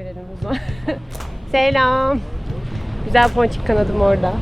o zaman. Selam. Güzel ponçik kanadım orada.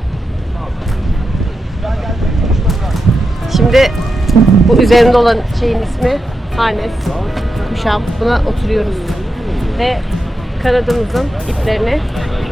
Şimdi bu üzerinde olan şeyin ismi harnes, kuşam. Buna oturuyoruz. Ve kanadımızın iplerini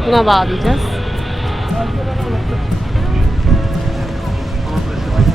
buna bağlayacağız.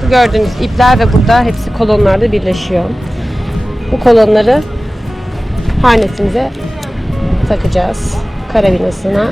Gördüğünüz ipler ve burada hepsi kolonlarda birleşiyor. Bu kolonları harnesimize takacağız. Karabinasına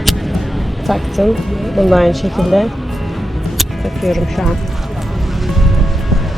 taktım. Bunu da aynı şekilde takıyorum şu an.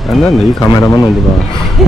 Benden de iyi kameraman oldu daha.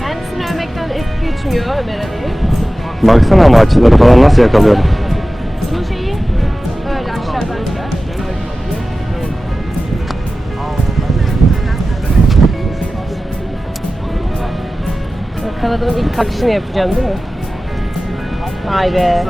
Kendisini övmekten eski geçmiyor Ömer Ali. Baksana ama açıları falan nasıl yakalıyorum. Bunun şeyi böyle aşağıdan gider. Kanadımın ilk kalkışını yapacağım değil mi? Vay be.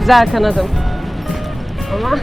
Güzel kanadım. Ama...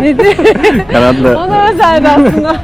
Neydi? Kanatlı. Ona özeldi aslında.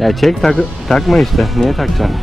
Ya çek tak takma işte. Niye takacaksın?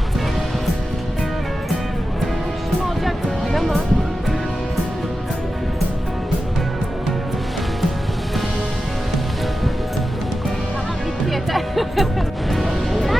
Yeter.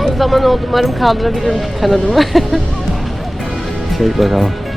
Uzun zaman oldu umarım kaldırabilirim kanadımı. Çek bakalım.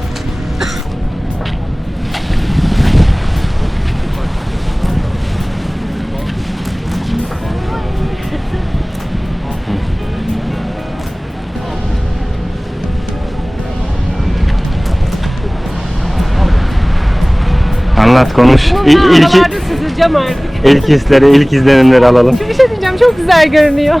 Anlat konuş. İ- ilk, süzüleceğim artık. ilk hisleri, ilk izlenimleri alalım. Bir şey diyeceğim çok güzel görünüyor.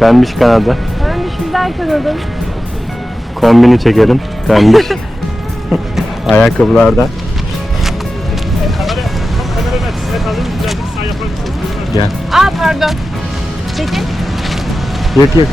Pembiş kanadı. Benmiş güzel kanadım. Kombini çekelim. Pembiş. Ayakkabılarda. Gel. Aa pardon. Çekil. Yık yık.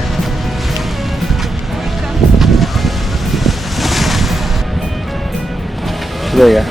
Şuraya gel.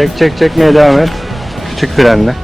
Çek çek çekmeye devam et. Küçük frenle.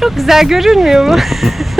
Çok güzel görünmüyor mu?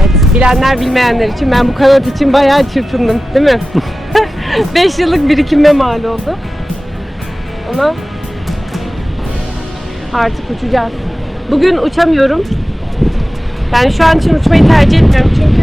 evet, bilenler bilmeyenler için ben bu kanat için bayağı çırpındım değil mi? 5 yıllık birikime mal oldu. Ama artık uçacağız. Bugün uçamıyorum. Yani şu an için uçmayı tercih etmiyorum çünkü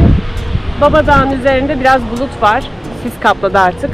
Baba Dağı'nın üzerinde biraz bulut var. Sis kapladı artık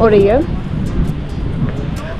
orayı.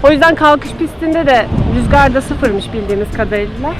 O yüzden kalkış pistinde de rüzgar da sıfırmış bildiğimiz kadarıyla.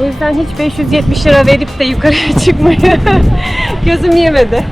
O yüzden hiç 570 lira verip de yukarıya çıkmayı gözüm yemedi.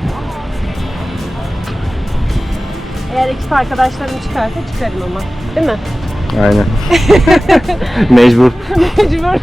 Eğer ekip arkadaşlarım çıkarsa çıkarım ama. Değil mi? Aynen. Mecbur. Mecbur.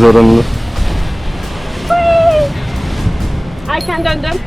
Zorunlu. Erken döndüm.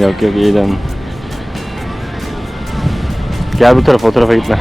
Yok yok iyi dön. Gel bu tarafa o tarafa gitme.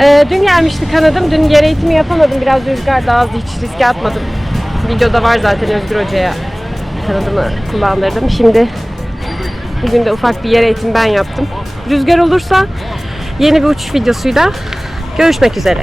Ee, dün gelmişti kanadım. Dün yer eğitimi yapamadım. Biraz rüzgar da azdı. Hiç riske atmadım. Videoda var zaten Özgür Hoca'ya kanadımı kullandırdım. Şimdi bugün de ufak bir yer eğitimi ben yaptım. Rüzgar olursa yeni bir uçuş videosuyla görüşmek üzere.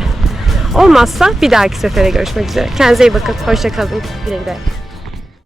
Olmazsa bir dahaki sefere görüşmek üzere. Kendinize iyi bakın. Hoşçakalın. Güle güle.